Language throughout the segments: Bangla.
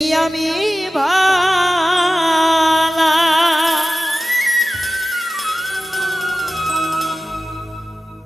আমি ভালা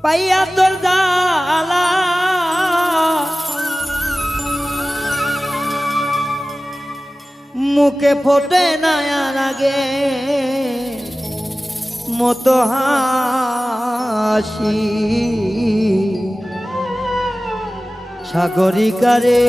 পাইয়া তোর জালা মুখে ফোটে না লাগে মতো হাসি। সাগরিকারে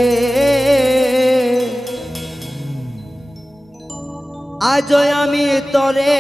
আজ আমি তরে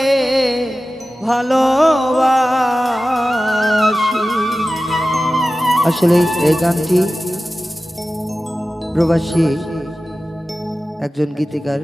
ভালোবাসি। আসলে এই গানটি প্রবাসী একজন গীতিকার,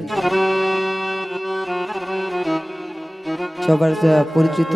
সবার পরিচিত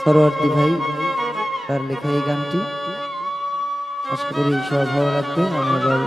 সরোয়ার্দি ভাই, তার লেখা এই গানটি। আশা করি সবার ভালো লাগবে। আমি এবার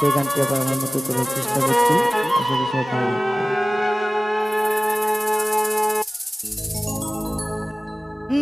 সেই গানটি আবার আমার মতো করার চেষ্টা করছি। আশা করি সবার ভালো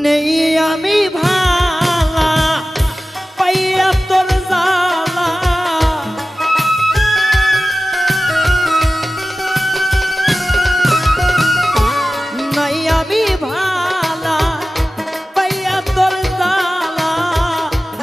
নেই আমি ভালা, পাইয়া তোর জালা নাই আমি ভালা, পাইয়া তোর জালা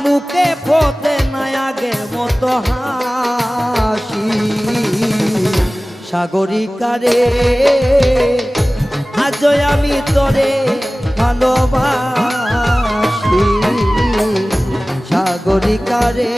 মুখে নাই মতো হাসি সাগরিকারে আজ আমি তরে ভালোবাসি। সাগরিকারে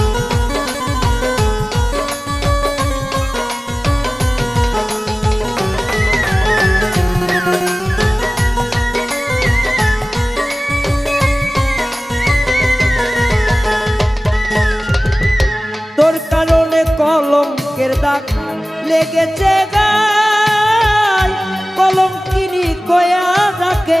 লেগেছে গায় কলম কিনি কয়া রাখে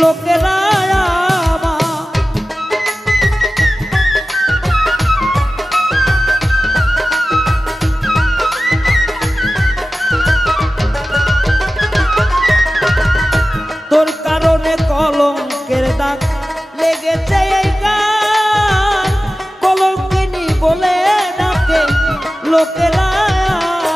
লোকেরা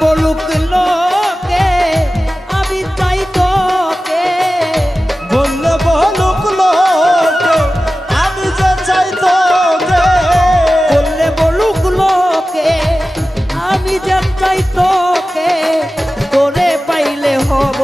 বলুক লোকে, আমি চাই তোকে। বললে বলুক লোকে, আমি যে চাই তোকে। বললে বলুক লোকে, আমি যে চাই তোকে। তোরে পাইলে হব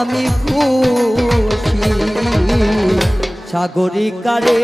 আমি খুশি। সাগরিকারে,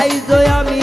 আইজ আমি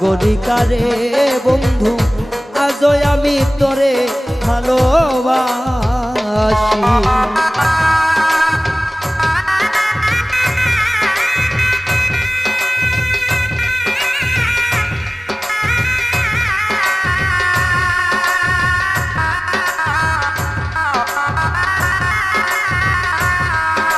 সাগরিকারে বন্ধু আজ আমি তোরে ভালোবাসি।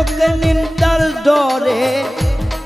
লোক নিন্দার ডরে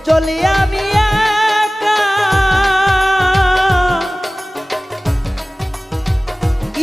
চলি আমি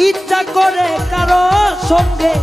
ইচ্ছা করে কারও সঙ্গে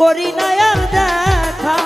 করি না আর দেখা।